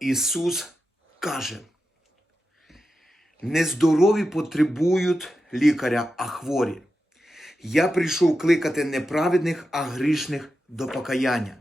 Ісус каже, нездорові потребують лікаря, а хворі. Я прийшов кликати не праведних, а грішних до покаяння.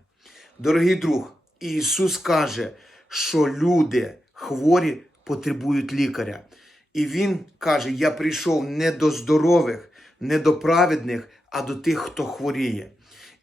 Дорогий друг, Ісус каже, що люди хворі потребують лікаря. І Він каже: Я прийшов не до здорових, не до праведних, а до тих, хто хворіє.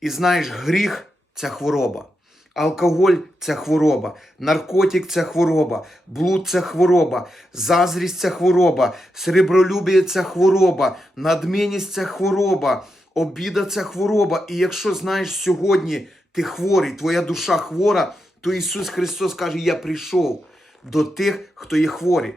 І знаєш, гріх це хвороба. Алкоголь це хвороба, наркотик це хвороба, блуд це хвороба, зазрість це хвороба, сребролюбіє це хвороба, надмінність це хвороба, обіда це хвороба. І якщо знаєш сьогодні ти хворий, твоя душа хвора, то Ісус Христос каже: Я прийшов до тих, хто є хворі.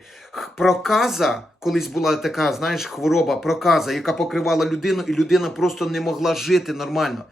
Проказа, колись була така, знаєш, хвороба, проказа, яка покривала людину, і людина просто не могла жити нормально.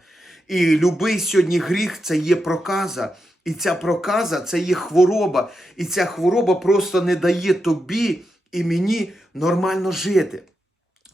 І любий сьогодні гріх це є проказа. І ця проказа це є хвороба. І ця хвороба просто не дає тобі і мені нормально жити.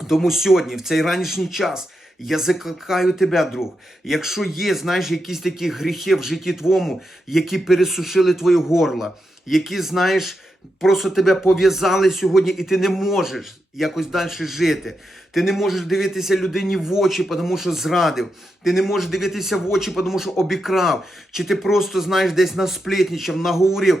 Тому сьогодні, в цей ранішній час, я закликаю тебе, друг. Якщо є, знаєш, якісь такі гріхи в житті твоєму, які пересушили твоє горло, які, знаєш, просто тебе пов'язали сьогодні, і ти не можеш якось далі жити. Ти не можеш дивитися людині в очі, тому що зрадив. Ти не можеш дивитися в очі, тому що обікрав. Чи ти просто знаєш десь насплетничав, наговорив,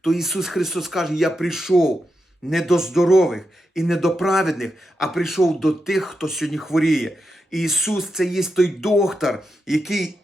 то Ісус Христос каже: Я прийшов не до здорових і не до праведних, а прийшов до тих, хто сьогодні хворіє. І Ісус це є той доктор, який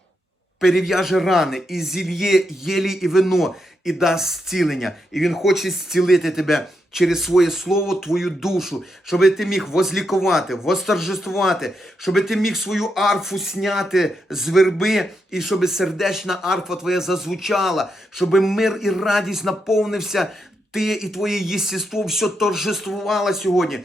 перев'яже рани і зільє єлі і вино, і дасть зцілення. І Він хоче зцілити тебе через своє слово, твою душу, щоб ти міг возлікувати, восторжествувати, щоб ти міг свою арфу сняти з верби, і щоб сердечна арфа твоя зазвучала, щоб мир і радість наповнився ти і твоє єстество все торжествувало сьогодні.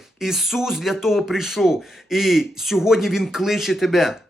Ісус для того прийшов. І сьогодні Він кличе тебе.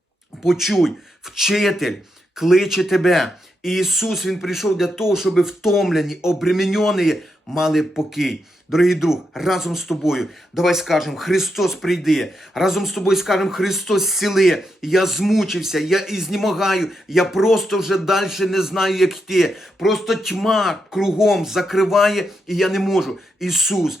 Почуй, вчитель кличе тебе. І Ісус Він прийшов для того, щоб втомлені, обременені мали покій. Дорогий друг, разом з тобою давай скажемо, Христос прийде. Разом з тобою скажемо, Христос зціли. Я змучився, я ізнімагаю, я просто вже далі не знаю, як йти. Просто тьма кругом закриває, і я не можу. Ісус,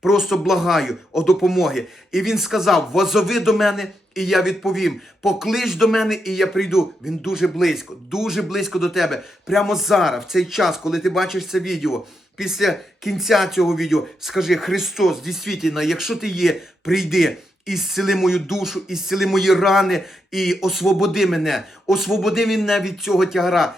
просто благаю о допомоги. І Він сказав: возови до мене. І я відповім: поклич до мене, і я прийду. Він дуже близько, дуже близько до тебе. Прямо зараз, в цей час, коли ти бачиш це відео. Після кінця цього відео скажи: Христос, дійсно, якщо ти є, прийди. І зціли мою душу, і зціли мої рани, і освободи мене, освободи мене від цього тягара,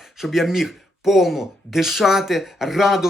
щоб я міг повно дишати, радо.